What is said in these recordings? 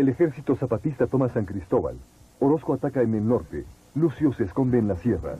El ejército zapatista toma San Cristóbal. Orozco ataca en el norte. Lucio se esconde en la sierra.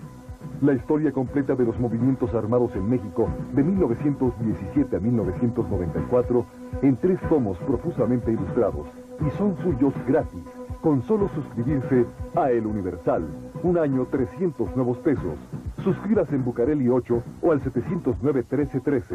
La historia completa de los movimientos armados en México de 1917 a 1994 en tres tomos profusamente ilustrados y son suyos gratis con solo suscribirse a El Universal. Un año 300 nuevos pesos. Suscríbase en Bucareli 8 o al 709 1313.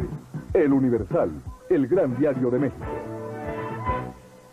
El Universal, el gran diario de México.